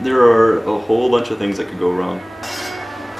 There are a whole bunch of things that could go wrong,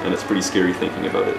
and it's pretty scary thinking about it.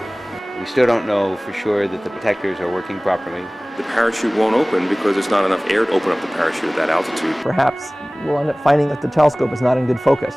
We still don't know for sure that the protectors are working properly. The parachute won't open because there's not enough air to open up the parachute at that altitude. Perhaps we'll end up finding that the telescope is not in good focus.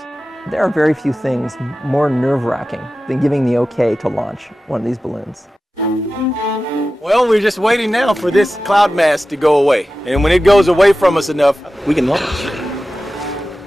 There are very few things more nerve-wracking than giving the okay to launch one of these balloons. Well, we're just waiting now for this cloud mass to go away. And when it goes away from us enough, we can launch.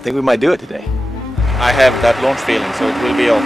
I think we might do it today. I have that launch feeling, so it will be on.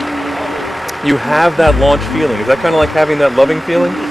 You have that launch feeling. Is that kind of like having that loving feeling?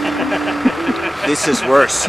This is worse.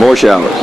More showers.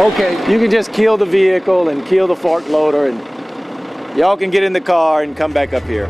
Okay, you can just kill the vehicle and kill the fork loader and y'all can get in the car and come back up here.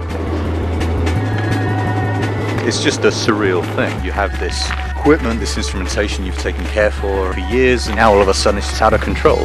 It's just a surreal thing. You have this equipment, this instrumentation you've taken care for for years, and now all of a sudden it's out of control.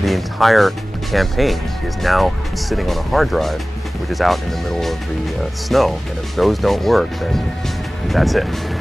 The entire campaign is now sitting on a hard drive, which is out in the middle of the uh, snow. And if those don't work, then that's it.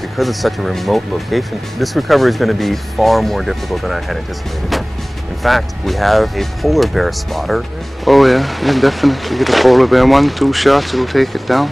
Because it's such a remote location, this recovery is going to be far more difficult than I had anticipated. In fact, we have a polar bear spotter. Oh yeah, yeah, definitely get a polar bear. One, two shots, it'll take it down.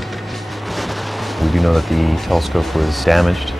We do know that the telescope was damaged,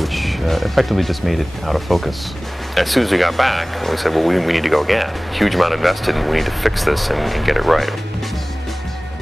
which uh, effectively just made it out of focus. As soon as we got back, we said, well, we, we need to go again. Huge amount invested, and we need to fix this and, and get it right.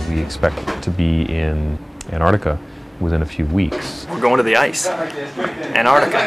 We expect to be in Antarctica within a few weeks. We're going to the ice. Antarctica.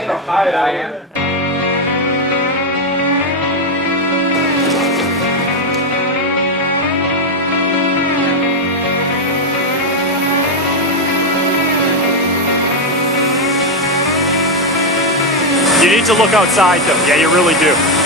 You need to look outside though. Yeah, you really do.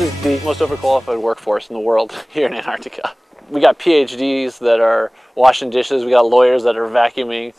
This is the most overqualified workforce in the world here in Antarctica. We got PhDs that are washing dishes, we got lawyers that are vacuuming,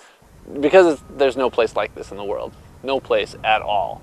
because there's no place like this in the world. No place at all.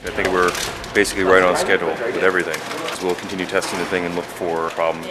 I think we're basically right on schedule with everything. So we'll continue testing the thing and look for problems.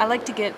I like to get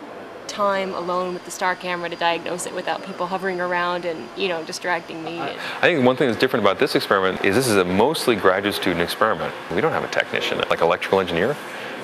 time alone with the star camera to diagnose it without people hovering around and you know distracting me. I think one thing that's different about this experiment is this is a mostly graduate student experiment. We don't have a technician, like electrical engineer.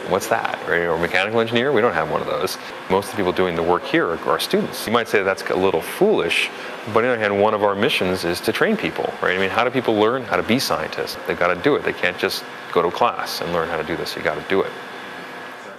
What's that? Right? Or mechanical engineer? We don't have one of those. Most of the people doing the work here are, are students. You might say that's a little foolish, but on the other hand, one of our missions is to train people, right? I mean, how do people learn how to be scientists? They've got to do it. They can't just go to class and learn how to do this. You got to do it.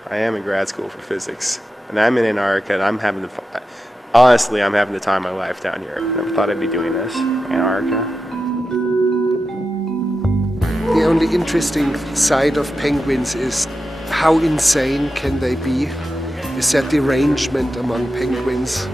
I am in grad school for physics, and I'm in Antarctica, and I'm having the, honestly, I'm having the time of my life down here. Never thought I'd be doing this, Antarctica. The only interesting side of penguins is how insane can they be? Is there derangement among penguins?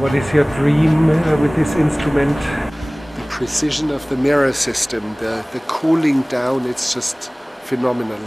What is your dream uh, with this instrument? The precision of the mirror system, the, the cooling down, it's just phenomenal.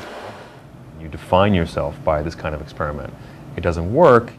You define yourself by this kind of experiment. It doesn't work,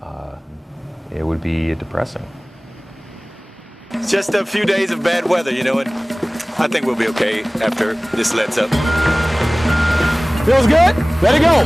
uh, it would be depressing. It's just a few days of bad weather, you know, and I think we'll be okay after this lets up. Feels good? Let it go.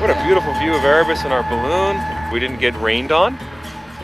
What a beautiful view of Erebus in our balloon. We didn't get rained on.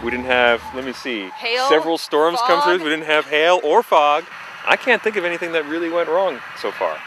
We didn't have, let me see, Hail, several storms come through. We didn't have hail or fog. I can't think of anything that really went wrong so far.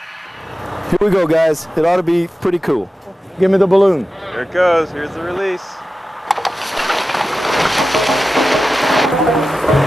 Here we go, guys. It ought to be pretty cool. Give me the balloon. Here it goes. Here's the release.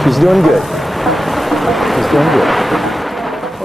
He's doing good. He's doing good.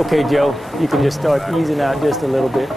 Okay, Joe, you can just start easing out just a little bit.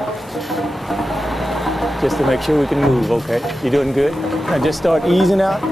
Just to make sure we can move, okay? You're doing good. Now just start easing out.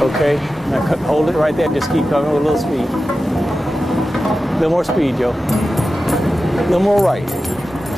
Okay, now cut- hold it right there. Just keep coming with a little speed. A little more speed, Joe. Little more right.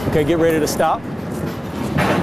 Okay, get ready to stop.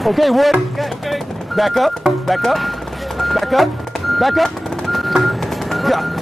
Okay, Wood. Okay. Back up, back up, back up, back up. Yeah.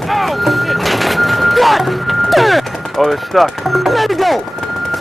Oh, they're stuck. Let it go!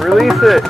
Release it.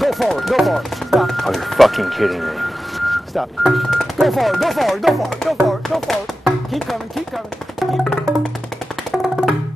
Go forward, go forward. Stop, Oh, you're fucking kidding me. stop. Go forward, go forward, go forward, go forward, go forward. Keep coming, keep coming.